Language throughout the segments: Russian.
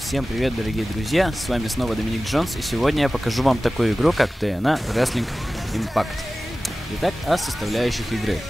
Всем привет, дорогие друзья, с вами снова Доминик Джонс, и сегодня я покажу вам такую игру, как TNA Wrestling Impact. Итак, о составляющих игры.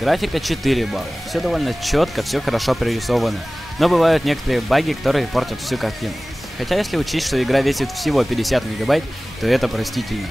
Графика 4 балла, все довольно четко, все хорошо прорисовано, но бывают некоторые баги, которые портят всю картину. Хотя если учесть, что игра весит всего 50 мегабайт, то это простительно.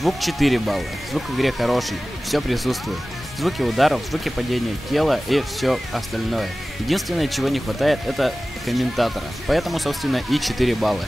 Звук 4 балла, звук в игре хороший, все присутствует. Звуки ударов, звуки падения тела и все остальное. Единственное, чего не хватает, это комментатора. Поэтому, собственно, и 4 балла.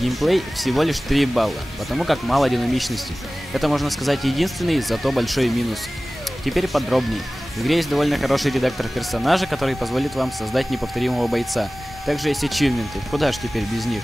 Геймплей всего лишь 3 балла, потому как мало динамичности. Это, можно сказать, единственный, зато большой минус. Теперь подробней. В игре есть довольно хороший редактор персонажа, который позволит вам создать неповторимого бойца. Также есть ачивменты, куда ж теперь без них.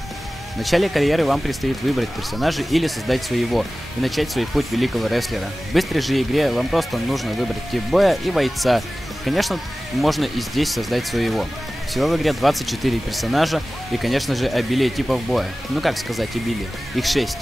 В начале карьеры вам предстоит выбрать персонажа или создать своего, и начать свой путь великого рестлера. В быстрой же игре вам просто нужно выбрать тип боя и бойца. Конечно, можно и здесь создать своего. Всего в игре 24 персонажа и, конечно же, обилие типов боя. Ну как сказать обилие? Их 6.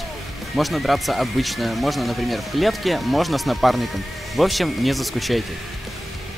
Можно драться обычно, можно, например, в клетке, можно с напарником. В общем, не заскучайте.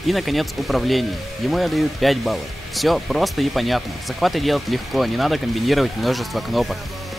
И, наконец, управление. Ему я даю 5 баллов. Все просто и понятно. Захваты делать легко, не надо комбинировать множество кнопок.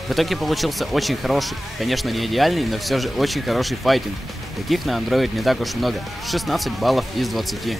В итоге получился очень хороший, конечно не идеальный, но все же очень хороший файтинг. Таких на Android не так уж много. 16 баллов из 20.